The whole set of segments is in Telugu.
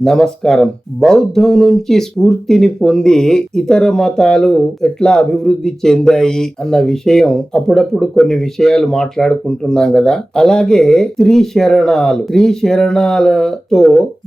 నమస్కారం. బౌద్ధం నుంచి స్ఫూర్తిని పొంది ఇతర మతాలు ఎట్లా అభివృద్ధి చెందాయి అన్న విషయం అప్పుడప్పుడు కొన్ని విషయాలు మాట్లాడుకుంటున్నాం కదా. అలాగే త్రీ శరణాలు త్రీ శరణాలతో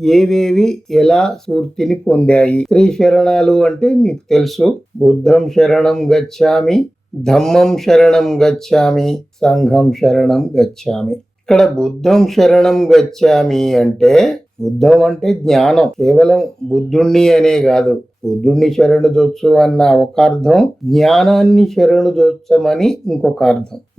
ఏవేవి ఎలా స్ఫూర్తిని పొందాయి? త్రీ శరణాలు అంటే మీకు తెలుసు. బుద్ధం శరణం గచ్చామి ధమ్మం శరణం గచ్చామి సంఘం శరణం గచ్చామి. ఇక్కడ బుద్ధం శరణం గచ్చామి అంటే బుద్ధం అంటే జ్ఞానం. కేవలం బుద్ధుణ్ణి అనే కాదు. బుద్ధుణ్ణి శరణు దొచ్చు అన్న ఒక అర్థం జ్ఞానాన్ని శరణు దొచ్చమని ఇంకొక అర్థం.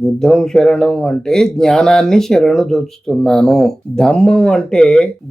బుద్ధం శరణం అంటే జ్ఞానాన్ని శరణు దొచ్చుతున్నాను ధమ్మం అంటే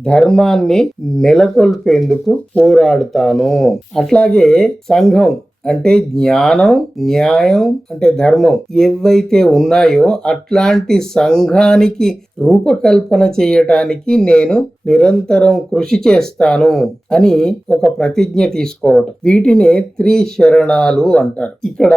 ధర్మాన్ని నెలకొల్పేందుకు పోరాడుతాను. అట్లాగే సంఘం అంటే జ్ఞానం న్యాయం అంటే ధర్మం ఏవైతే ఉన్నాయో అట్లాంటి సంఘానికి రూపకల్పన చేయటానికి నేను నిరంతరం కృషి చేస్తాను అని ఒక ప్రతిజ్ఞ తీసుకోవటం. వీటినే త్రీ శరణాలు అంటారు. ఇక్కడ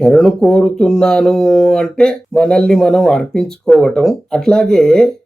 శరణు కోరుతున్నాను అంటే మనల్ని మనం అర్పించుకోవటం. అట్లాగే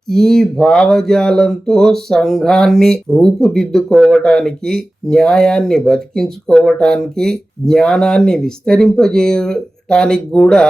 ఈ భావజాలంతో సంఘాన్ని రూపుదిద్దుకోవటానికి న్యాయాన్ని బతికించుకోవటానికి జ్ఞానాన్ని విస్తరింపజేయటానికి కూడా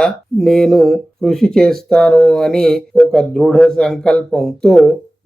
నేను కృషి చేస్తాను అని ఒక దృఢ సంకల్పంతో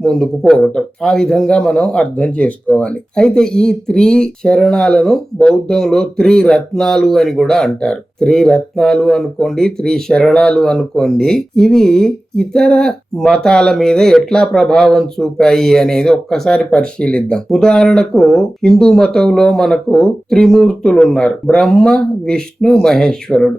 ముందుకు పోవటం. ఆ విధంగా మనం అర్థం చేసుకోవాలి. అయితే ఈ త్రీ శరణాలను బౌద్ధంలో త్రీ రత్నాలు అని కూడా అంటారు. త్రీ రత్నాలు అనుకోండి త్రి శరణాలు అనుకోండి ఇవి ఇతర మతాల మీద ఎట్లా ప్రభావం చూపాయి అనేది ఒక్కసారి పరిశీలిద్దాం. ఉదాహరణకు హిందూ మతంలో మనకు త్రిమూర్తులు ఉన్నారు బ్రహ్మ విష్ణు మహేశ్వరుడు.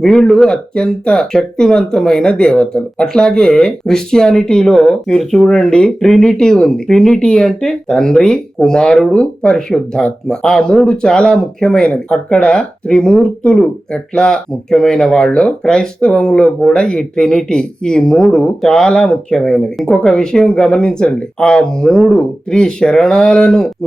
వీళ్ళు అత్యంత శక్తివంతమైన దేవతలు. అట్లాగే క్రిస్టియానిటీలో మీరు చూడండి ట్రినిటీ ఉంది. ట్రినిటీ అంటే తండ్రి కుమారుడు పరిశుద్ధాత్మ. ఆ మూడు చాలా ముఖ్యమైనవి. అక్కడ త్రిమూర్తులు ఎట్లా ముఖ్యమైన వాళ్ళు. క్రైస్తవంలో కూడా ఈ ట్రినిటీ ఈ మూడు చాలా ముఖ్యమైనవి. ఇంకొక విషయం గమనించండి. ఆ మూడు త్రి శరణాలను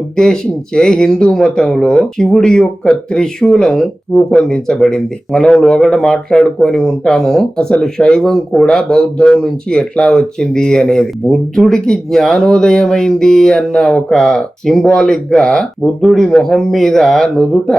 ఉద్దేశించే హిందూ మతంలో శివుడి యొక్క త్రిశూలం రూపొందించబడింది. మనం లోగడ మాట్లాడుకొని ఉంటాము అసలు శైవం కూడా బౌద్ధం నుంచి ఎట్లా వచ్చింది అనేది. బుద్ధుడికి జ్ఞానోదయమైంది అన్న ఒక సింబాలిక్గా బుద్ధుడి మొహం మీద నుదుట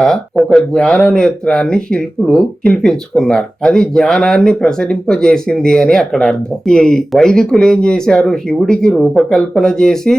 ఒక జ్ఞాన నేత్రాన్ని శిల్పులు శిల్పించుకున్నారు. అది జ్ఞానాన్ని ప్రసరింపజేసింది అని అక్కడ అర్థం. ఈ వైదికులు ఏం చేశారు? శివుడికి రూపకల్పన చేసి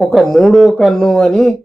ఒక మూడో కన్ను అని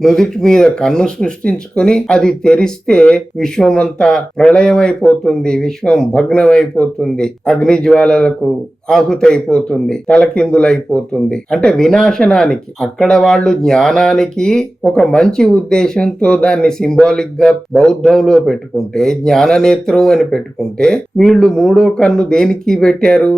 నుదుటి మీద కన్ను సృష్టించుకొని అది తెరిస్తే విశ్వమంతా ప్రళయమైపోతుంది విశ్వం భగ్నమైపోతుంది. అగ్నిజ్వాలలకు ఆహుతైపోతుంది తలకిందులైపోతుంది. అంటే వినాశనానికి అక్కడ వాళ్ళు జ్ఞానానికి ఒక మంచి ఉద్దేశంతో దాన్ని సింబాలిక్గా బౌద్ధంలో పెట్టుకుంటే జ్ఞాననేత్రం అని పెట్టుకుంటే వీళ్ళు మూడో కన్ను దేనికి పెట్టారు?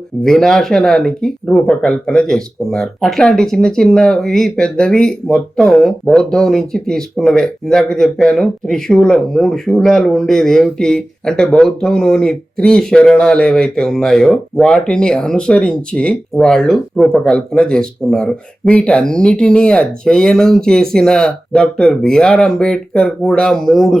వినాశనానికి రూపకల్పన చేసుకున్నారు. అట్లాంటి చిన్న చిన్నవి పెద్దవి మొత్తం బౌద్ధం నుంచి తీసుకున్నవే. ఇందాక చెప్పాను త్రిశూలం మూడు శూలాలు ఉండేది ఏమిటి? అంటే బౌద్ధంలోని త్రి శరణాలు ఏవైతే ఉన్నాయో వాటిని అనుసరించి వాళ్ళు రూపకల్పన చేసుకున్నారు. వీటన్నిటినీ అధ్యయనం చేసిన డాక్టర్ బిఆర్ అంబేద్కర్ కూడా మూడు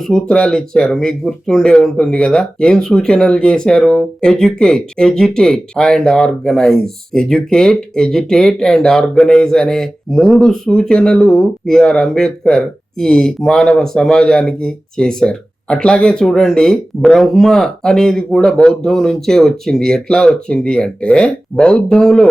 సూత్రాలు ఇచ్చారు. మీకు గుర్తుండే ఉంటుంది కదా? ఏం సూచనలు చేశారు? Educate agitate and organise. Educate agitate and organise అనే మూడు సూచనలు బిఆర్ అంబేద్కర్ ఈ మానవ సమాజానికి చేశారు. అట్లాగే చూడండి బ్రహ్మ అనేది కూడా బౌద్ధం నుంచే వచ్చింది. ఎట్లా వచ్చింది అంటే బౌద్ధంలో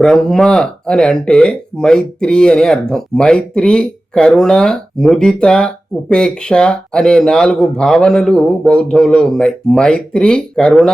బ్రహ్మ అని అంటే మైత్రి అని అర్థం. మైత్రి కరుణ ముదిత ఉపేక్ష అనే నాలుగు భావనలు బౌద్ధంలో ఉన్నాయి. మైత్రి కరుణ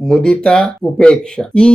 ముదిత ఉపేక్ష. ఈ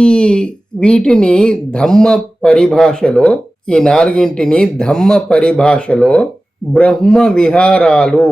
వీటిని ధమ్మ పరిభాషలో ఈ నాలుగింటిని ధమ్మ పరిభాషలో బ్రహ్మ విహారాలు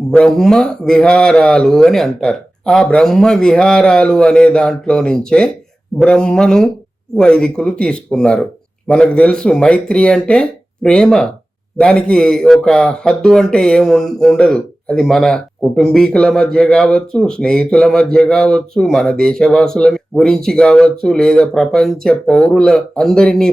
బ్రహ్మ విహారాలు అని అంటారు. ఆ బ్రహ్మ విహారాలు అనే దాంట్లో నుంచే బ్రహ్మను వైదికులు తీసుకున్నారు. మనకు తెలుసు మైత్రి అంటే ప్రేమ. దానికి ఒక హద్దు అంటే ఏం ఉండదు. అది మన కుటుంబీకుల మధ్య కావచ్చు స్నేహితుల మధ్య కావచ్చు మన దేశవాసుల గురించి కావచ్చు లేదా ప్రపంచ పౌరుల అందరినీ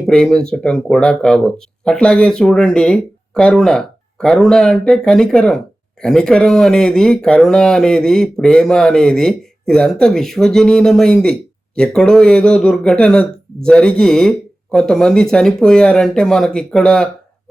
ప్రేమించటం కూడా కావచ్చు. అట్లాగే చూడండి కరుణ. కరుణ అంటే కనికరం. కనికరం అనేది కరుణ అనేది ప్రేమ అనేది ఇదంతా విశ్వజనీనమైంది. ఎక్కడో ఏదో దుర్ఘటన జరిగి కొంతమంది చనిపోయారంటే మనకి ఇక్కడ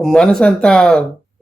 మనసంతా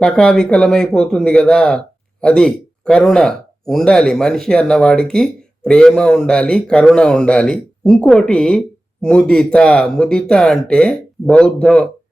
పకావికలమైపోతుంది కదా. అది కరుణ ఉండాలి మనిషి అన్నవాడికి ప్రేమ ఉండాలి కరుణ ఉండాలి. ఇంకోటి ముదిత. ముదిత అంటే బౌద్ధ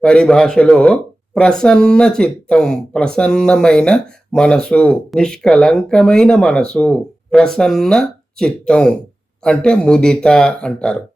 పరిభాషలో ప్రసన్న చిత్తం ప్రసన్నమైన మనసు నిష్కలంకమైన మనసు ప్రసన్న చిత్తం అంటే ముదిత అంటారు.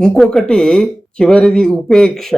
ఇంకొకటి చివరిది ఉపేక్ష.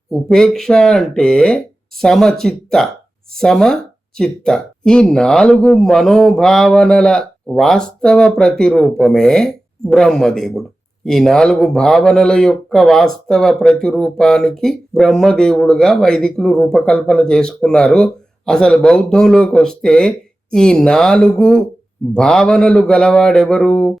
ఉపేక్ష అంటే సమచిత్త సమచిత్త. ఈ నాలుగు మనోభావనల వాస్తవ ప్రతిరూపమే బ్రహ్మదేవుడు. ఈ నాలుగు భావనల యొక్క వాస్తవ ప్రతిరూపానికి బ్రహ్మదేవుడుగా వైదికులు రూపకల్పన చేసుకున్నారు. అసలు బౌద్ధంలోకి వస్తే ఈ నాలుగు భావనలు గలవాడెవరు?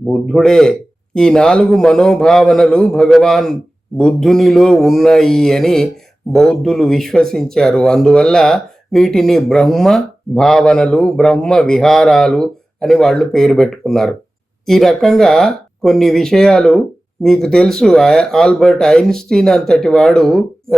బుద్ధుడే. ఈ నాలుగు మనోభావనలు భగవాన్ బుద్ధునిలో ఉన్నాయి అని బౌద్ధులు విశ్వసించారు. అందువల్ల వీటిని బ్రహ్మ భావనలు బ్రహ్మ విహారాలు అని వాళ్ళు పేరు పెట్టుకున్నారు. ఈ రకంగా కొన్ని విషయాలు మీకు తెలుసు. ఆల్బర్ట్ ఐన్స్టీన్ అంతటి వాడు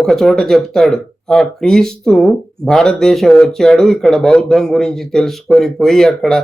ఒక చోట చెప్తాడు. ఆ క్రీస్తు భారతదేశం వచ్చాడు. ఇక్కడ బౌద్ధం గురించి తెలుసుకొని పోయి అక్కడ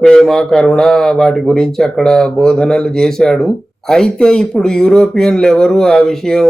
ప్రేమ కరుణ వాటి గురించి అక్కడ బోధనలు చేశాడు. అయితే ఇప్పుడు యూరోపియన్లు ఎవరు ఆ విషయం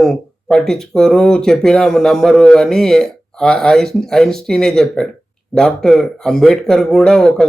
పట్టించుకోరు చెప్పినా నమ్మరు అని ఐన్స్టీనే చెప్పాడు. డాక్టర్ అంబేద్కర్ కూడా ఒక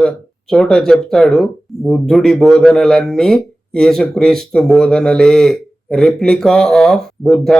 చోట చెప్తాడు. బుద్ధుడి బోధనలన్నీ యేసుక్రీస్తు బోధనలే రిప్లికా ఆఫ్ బుద్ధ.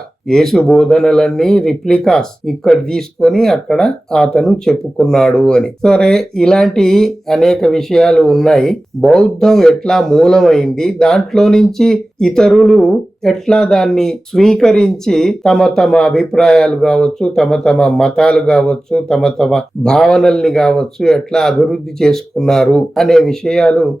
యేసు బోధనలన్నీ రిప్లికాస్. ఇక్కడ తీసుకొని అక్కడ అతను చెప్పుకున్నాడు అని. సరే ఇలాంటి అనేక విషయాలు ఉన్నాయి. బౌద్ధం ఎట్లా మూలమైంది? దాంట్లో నుంచి ఇతరులు ఎట్లా దాన్ని స్వీకరించి తమ తమ అభిప్రాయాలు కావచ్చు తమ తమ మతాలు కావచ్చు తమ తమ భావనల్ని కావచ్చు ఎట్లా అభివృద్ధి చేసుకున్నారు అనే విషయాలు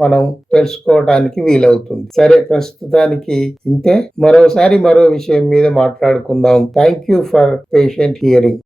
మనం తెలుసుకోవటానికి వీలవుతుంది. సరే ప్రస్తుతానికి ఇంతే. మరోసారి మరో విషయం మీద మాట్లాడుకుందాం. Thank you for patient hearing